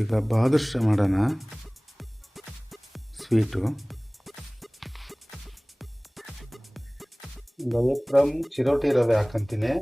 ಈಗ ಬಾದುಷ ಮಾಡೋಣ. ಸ್ವೀಟು. ಒಂದು ಐವತ್ತು ಗ್ರಾಮ್ ಚಿರೋಟಿ ರವೆ ಹಾಕಂತೀನಿ.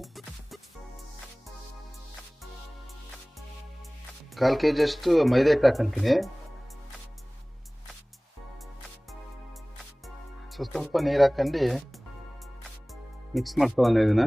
ಕಾಲು ಕೆ ಜಿಯಷ್ಟು ಮೈದಾ ಹಿಟ್ಟು ಹಾಕಂತೀನಿ. ಸ್ವಲ್ಪ ಸ್ವಲ್ಪ ನೀರು ಹಾಕೊಂಡು ಮಿಕ್ಸ್ ಮಾಡ್ಕೊಳ್ಳೋಣ ಇದನ್ನ.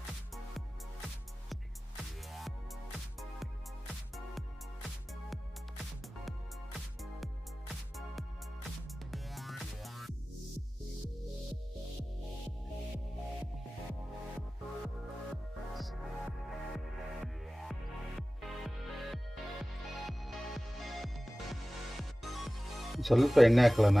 ಸ್ವಲ್ಪ ಎಣ್ಣೆ ಹಾಕೊಳ್ಳೋಣ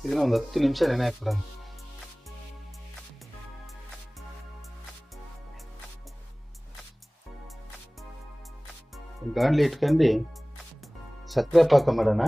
ಇದನ್ನ ಒಂದು ಹತ್ತು ನಿಮಿಷ ನೆನೆ ಹಾಕ್ಬಿಡೋಣ ಗಾಂಡ್ಲಿ ಇಟ್ಕೊಂಡು ಸಕ್ಕರೆ ಪಾಕ ಮಾಡೋಣ.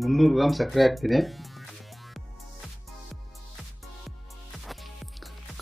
ಮುನ್ನೂರು ಗ್ರಾಮ್ ಸಕ್ಕರೆ ಹಾಕ್ತೀನಿ.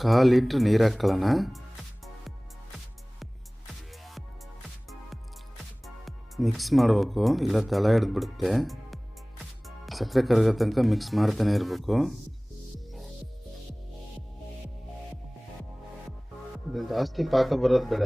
ಕಾಲು ಲೀಟ್ರ್ ನೀರು ಹಾಕ್ಕೊಳ್ಳೋಣ ಮಿಕ್ಸ್ ಮಾಡಬೇಕು. ಇಲ್ಲ ತಳ ಹಿಡಿದ್ಬಿಡುತ್ತೆ ಸಕ್ಕರೆ ಕರಗೋ ತನಕ ಮಿಕ್ಸ್ ಮಾಡ್ತಾನೆ ಇರಬೇಕು. ಜಾಸ್ತಿ ಪಾಕ ಬರೋದು ಬೇಡ.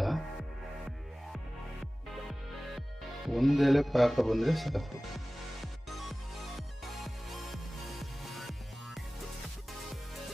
ಒಂದು ಎಲೆ ಪಾಕ ಬಂದರೆ ಸಾಕು.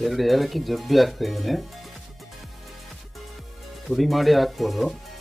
ಎರಡು ಏಲಕ್ಕಿ ಜಬ್ಬಿ ಹಾಕ್ತಾ ಇದ್ದೇನೆ. ಪುಡಿ ಮಾಡಿ ಹಾಕ್ಬೋದು.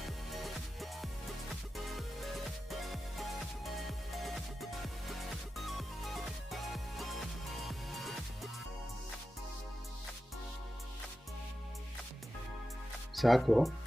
ಸಾಕು.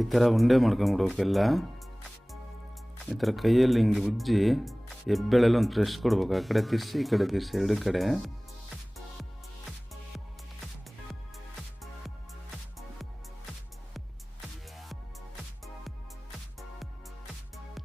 ಈ ಥರ ಉಂಡೆ ಮಾಡ್ಕೊಂಬಿಡ್ಬೇಕೆಲ್ಲ ಈ ಥರ ಕೈಯಲ್ಲಿ ಹಿಂಗೆ ಉಜ್ಜಿ ಹೆಬ್ಬೆಳೆಲ್ಲ ಒಂದು ಪ್ರೆಶ್ ಕೊಡ್ಬೇಕು. ಆ ಕಡೆ ತಿರ್ಸಿ, ಈ ಕಡೆ ತಿರ್ಸಿ, ಎರಡು ಕಡೆ.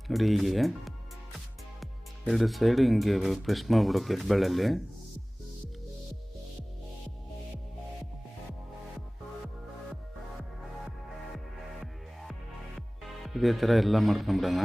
ನೋಡಿ ಹೀಗೆ. ಎರಡು ಸೈಡು ಹಿಂಗೆ ಪ್ರೆಸ್ ಮಾಡಿಬಿಡೋಕೆ ಹೆಬ್ಬೆಳಲ್ಲಿ. ಇದೇ ಥರ ಎಲ್ಲ ಮಾಡ್ಕೊಂಬಿಡೋಣ.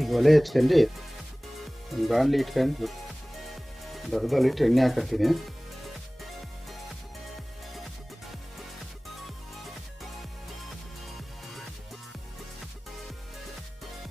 ಈಗ ಒಲೆ ಹಚ್ಕೊಂಡು ಒಂದು ಬಾಣಲಿ ಇಟ್ಕೊಂಡು, ದರದಲ್ಲಿ ಇಟ್ಟು ಎಣ್ಣೆ ಹಾಕತ್ತೀನಿ.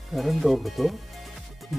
ಕರೆಂಟ್ ಹೋಗ್ಬಿಟ್ಟು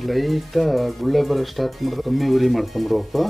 ಲೈಟಾಗಿ ಗುಳ್ಳೆ ಬರೋ ಸ್ಟಾರ್ಟ್ ಮಾಡಿದ್ರೆ. ಕಮ್ಮಿ ಉರಿ ಮಾಡ್ಕೊಂಬಿಡ್ಬೇಕು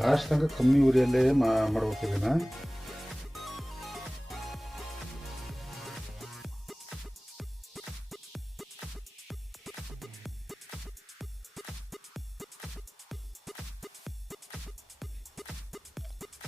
ಲಾಸ್ಟ್ ತನಕ ಕಮ್ಮಿ ಉರಿಯಲ್ಲೇ ಮಾಡ್ಬೇಕು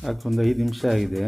ಅದಕ್ಕೊಂದು ಐದು ನಿಮಿಷ ಆಗಿದೆ.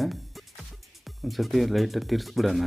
ಒಂದು ಸತಿ ಲೈಟಾಗಿ ತಿರ್ಸ್ಬಿಡೋಣ.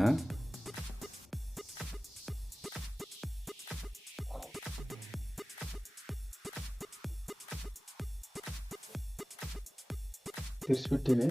ತಿರ್ಸ್ಬಿಟ್ಟಿನಿ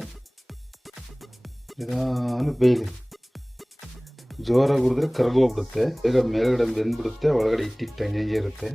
ನಿಧಾನ ಬೇಯಲಿ ಜೋರಾಗಿ ಹುರಿದ್ರೆ ಕರಗೋಗ್ಬಿಡುತ್ತೆ ಈಗ ಮೇಲ್ಗಡೆ ಬೆಂದ್ಬಿಡುತ್ತೆ, ಒಳಗಡೆ ಇಟ್ಟಿಟ್ಟಂಗೆ ಇರುತ್ತೆ.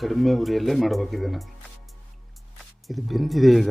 ಕಡಿಮೆ ಉರಿಯಲ್ಲೇ ಮಾಡ್ಬೇಕು ಇದನ್ನು. ಇದು ಬೆಂದಿದೆ ಈಗ.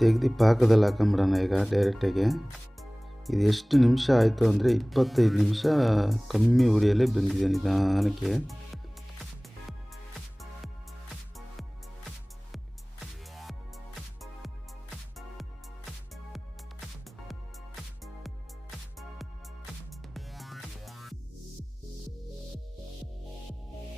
ತೆಗ್ದು ಪಾಕದಲ್ಲಿ ಹಾಕೊಂಬಿಡೋಣ ಈಗ ಡೈರೆಕ್ಟಾಗಿ ಇದು ಎಷ್ಟು ನಿಮಿಷ ಆಯಿತು ಅಂದರೆ ಇಪ್ಪತ್ತೈದು ನಿಮಿಷ ಕಮ್ಮಿ ಉರಿಯಲ್ಲೇ ಬೆಂದಿದೆ ನಿಧಾನಕ್ಕೆ.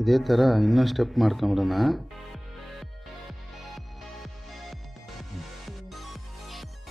ಇದೇ ಥರ ಇನ್ನೊಂದು ಸ್ಟೆಪ್ ಮಾಡ್ಕೊಂಬಿಡೋಣ.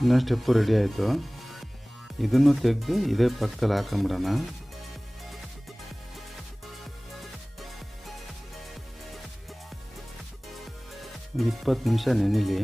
ಇನ್ನೊಂದು ಸ್ಟೆಪ್ಪು ರೆಡಿ ಆಯಿತು. ಇದನ್ನು ತೆಗೆದು ಇದೇ ಪಕ್ಕದಲ್ಲಿ ಹಾಕೊಂಬಿಡೋಣ. ಒಂದು ಇಪ್ಪತ್ತು ನಿಮಿಷ ನೆನೀಲಿ.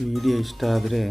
ಈ ವಿಡಿಯೋ ಇಷ್ಟ ಆದರೆ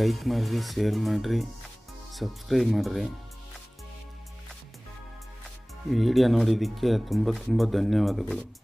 ಲೈಕ್ ಮಾಡಿರಿ ಶೇರ್ ಮಾಡಿರಿ ಸಬ್ಸ್ಕ್ರೈಬ್ ಮಾಡಿರಿ. ಈ ವಿಡಿಯೋ ನೋಡಿದ್ದಕ್ಕೆ ತುಂಬ ತುಂಬ ಧನ್ಯವಾದಗಳು.